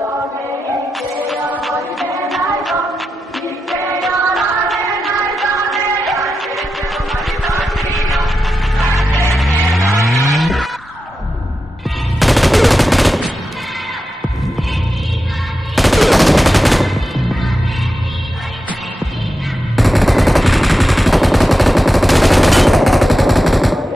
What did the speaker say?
Domine.